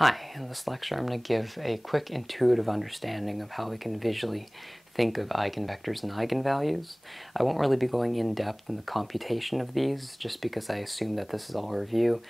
Hi, in this lecture I'm going to give a quick intuitive understanding of how we can visually think of eigenvectors and eigenvalues. I won't really be going in depth in the computation of these just because I assume that this is all review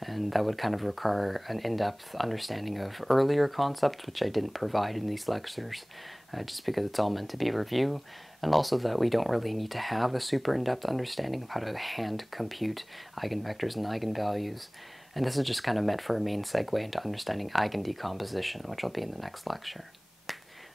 and that would kind of require an in-depth understanding of earlier concepts which I didn't provide in these lectures uh, just because it's all meant to be review and also that we don't really need to have a super in-depth understanding of how to hand compute eigenvectors and eigenvalues and this is just kind of meant for a main segue into understanding eigendecomposition, which will be in the next lecture.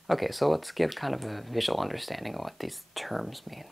Okay, so let's give kind of a visual understanding of what these terms mean.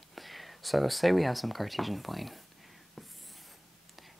So say we have some Cartesian plane.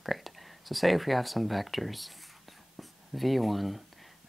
Great. So say if we have some vectors, v1,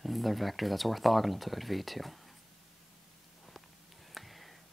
and another vector that's orthogonal to it, v2.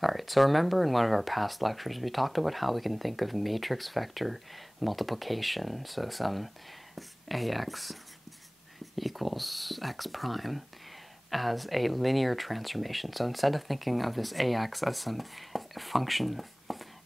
Alright, so remember in one of our past lectures we talked about how we can think of matrix vector multiplication, so some ax equals x prime as a linear transformation. So instead of thinking of this ax as some function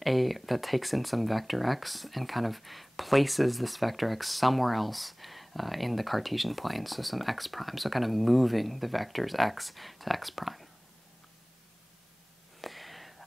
a that takes in some vector x and kind of places this vector x somewhere else uh, in the Cartesian plane, so some x prime, so kind of moving the vectors x to x prime.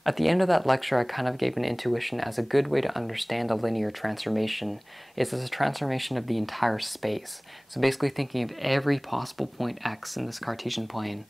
At the end of that lecture, I kind of gave an intuition as a good way to understand a linear transformation is as a transformation of the entire space. So basically thinking of every possible point x in this Cartesian plane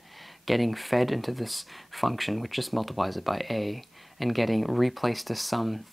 getting fed into this function, which just multiplies it by a, and getting replaced to some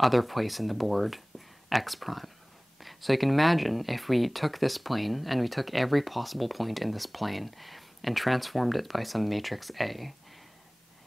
other place in the board, x prime. So you can imagine if we took this plane and we took every possible point in this plane and transformed it by some matrix A,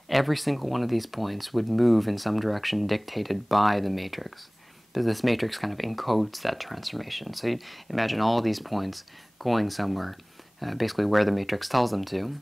every single one of these points would move in some direction dictated by the matrix. This matrix kind of encodes that transformation. So you imagine all these points going somewhere, uh, basically where the matrix tells them to.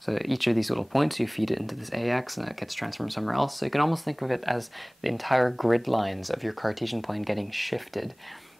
So each of these little points, you feed it into this AX and it gets transformed somewhere else. So you can almost think of it as the entire grid lines of your Cartesian plane getting shifted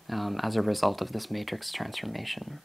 um, as a result of this matrix transformation.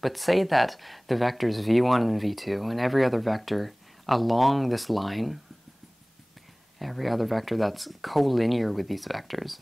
But say that the vectors v1 and v2 and every other vector along this line, every other vector that's collinear with these vectors,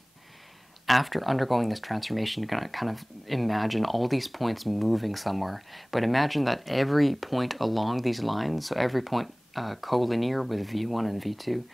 after undergoing this transformation, you're going to kind of imagine all these points moving somewhere. But imagine that every point along these lines, so every point uh, collinear with v1 and v2,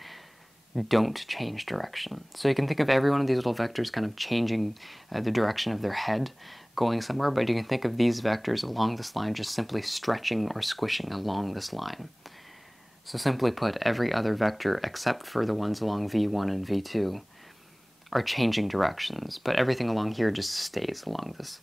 don't change direction. So you can think of every one of these little vectors kind of changing uh, the direction of their head going somewhere, but you can think of these vectors along this line just simply stretching or squishing along this line. So simply put, every other vector except for the ones along v1 and v2 are changing directions, but everything along here just stays along this,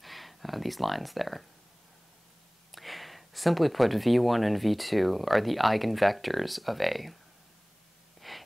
uh, these lines there. Simply put, v1 and v2 are the eigenvectors of A.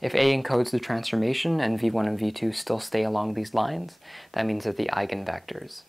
If A encodes the transformation and v1 and v2 still stay along these lines, that means they're the eigenvectors.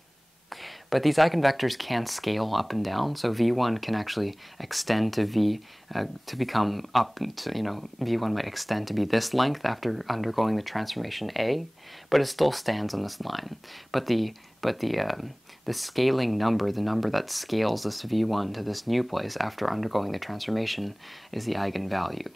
But these eigenvectors can scale up and down, so v1 can actually extend to v uh, to become up to, you know, v1 might extend to be this length after undergoing the transformation a, but it still stands on this line. But the but the um, the scaling number, the number that scales this v1 to this new place after undergoing the transformation is the eigenvalue.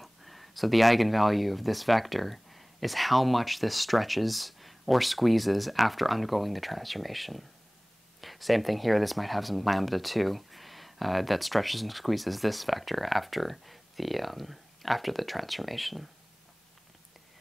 So the eigenvalue of this vector is how much this stretches or squeezes after undergoing the transformation. Same thing here, this might have some lambda 2 uh, that stretches and squeezes this vector after the, um, after the transformation.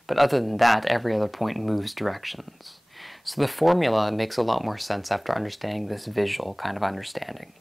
But other than that, every other point moves directions. So the formula makes a lot more sense after understanding this visual kind of understanding.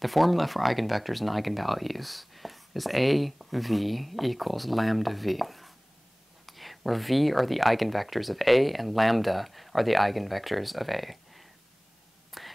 The formula for eigenvectors and eigenvalues is AV equals lambda V, where V are the eigenvectors of A and lambda are the eigenvectors of A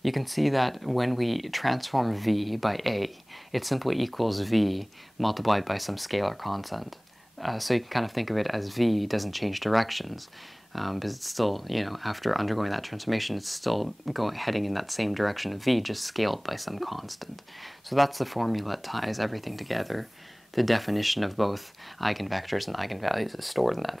you can see that when we transform v by a, it simply equals v multiplied by some scalar constant. Uh, so you can kind of think of it as v doesn't change directions, um, because it's still, you know, after undergoing that transformation, it's still going heading in that same direction of v, just scaled by some constant. So that's the formula that ties everything together. The definition of both eigenvectors and eigenvalues is stored in that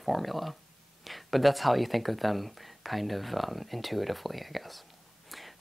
formula. But that's how you think of them kind of um, intuitively, I guess.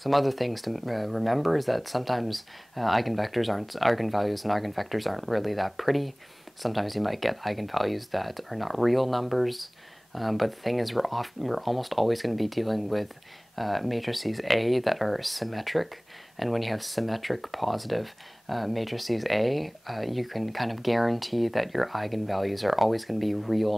Some other things to uh, remember is that sometimes uh, eigenvectors aren't, eigenvalues and eigenvectors aren't really that pretty. Sometimes you might get eigenvalues that are not real numbers. Um, but the thing is, we're, off, we're almost always going to be dealing with uh, matrices A that are symmetric. And when you have symmetric positive uh, matrices A, uh, you can kind of guarantee that your eigenvalues are always going to be real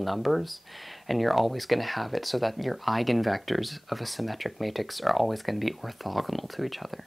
numbers. And you're always going to have it so that your eigenvectors of a symmetric matrix are always going to be orthogonal to each other.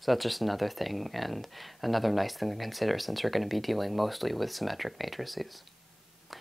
So that's just another thing and another nice thing to consider since we're going to be dealing mostly with symmetric matrices.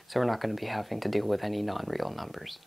So we're not going to be having to deal with any non-real numbers.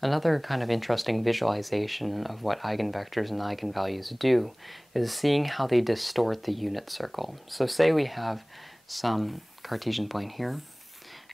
Another kind of interesting visualization of what eigenvectors and eigenvalues do is seeing how they distort the unit circle. So say we have some Cartesian plane here,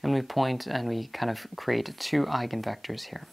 and we point and we kind of create two eigenvectors here.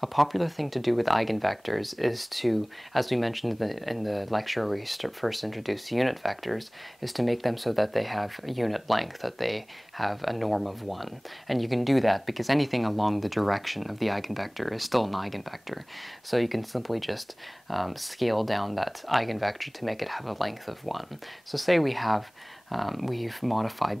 A popular thing to do with eigenvectors is to, as we mentioned in the, in the lecture where we first introduced unit vectors, is to make them so that they have unit length, that they have a norm of 1. And you can do that because anything along the direction of the eigenvector is still an eigenvector. So you can simply just um, scale down that eigenvector to make it have a length of 1. So say we have um, we've modified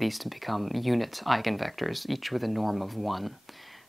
these to become unit eigenvectors, each with a norm of 1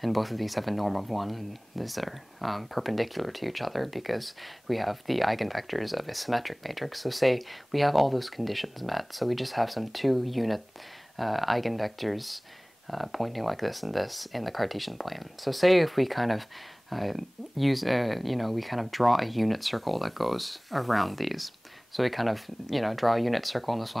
and both of these have a norm of 1, and these are um, perpendicular to each other because we have the eigenvectors of a symmetric matrix. So say we have all those conditions met, so we just have some two unit uh, eigenvectors uh, pointing like this and this in the Cartesian plane. So say if we kind of uh, use, a, uh, you know, we kind of draw a unit circle that goes around these. So we kind of, you know, draw a unit circle and this will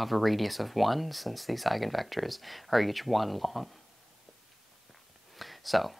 have a radius of 1 since these eigenvectors are each 1 long. So,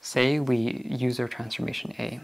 say we use our transformation A,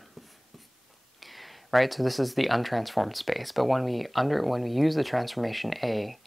right? So this is the untransformed space. But when we under when we use the transformation A,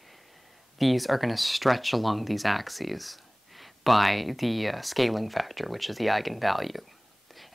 these are going to stretch along these axes by the uh, scaling factor, which is the eigenvalue.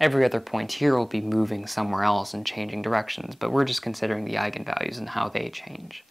Every other point here will be moving somewhere else and changing directions, but we're just considering the eigenvalues and how they change.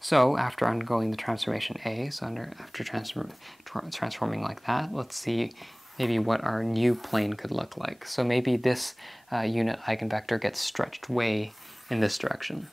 So after undergoing the transformation A, so under, after transform, tra transforming like that, let's see maybe what our new plane could look like. So maybe this uh, unit eigenvector gets stretched way in this direction.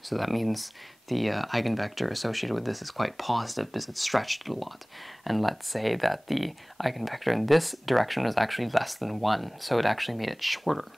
So that means the uh, eigenvector associated with this is quite positive because it's stretched a lot. And let's say that the eigenvector in this direction is actually less than 1, so it actually made it shorter.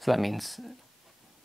So that means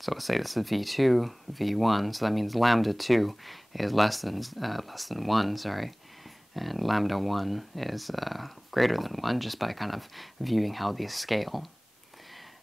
so let's say this is v2, v1, so that means lambda 2 is less than, uh, less than 1, sorry, and lambda 1 is uh, greater than 1 just by kind of viewing how these scale.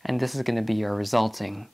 And this is going to be our resulting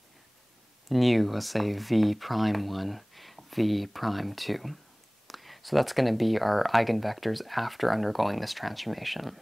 new, let's say v prime 1, v prime 2. So that's going to be our eigenvectors after undergoing this transformation.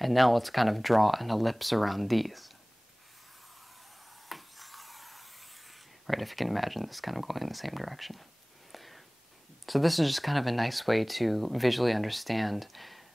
And now let's kind of draw an ellipse around these. right? If you can imagine this kind of going in the same direction. So this is just kind of a nice way to visually understand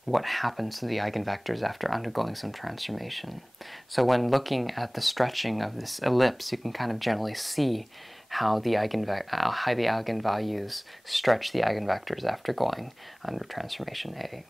what happens to the eigenvectors after undergoing some transformation. So when looking at the stretching of this ellipse, you can kind of generally see how the, eigenve uh, how the eigenvalues stretch the eigenvectors after going under transformation A.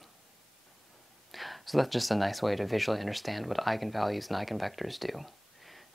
So that's just a nice way to visually understand what eigenvalues and eigenvectors do.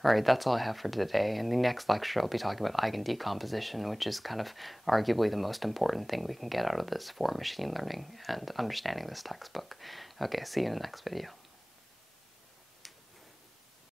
Alright, that's all I have for today. In the next lecture, I'll be talking about eigendecomposition, which is kind of arguably the most important thing we can get out of this for machine learning and understanding this textbook. Okay, see you in the next video.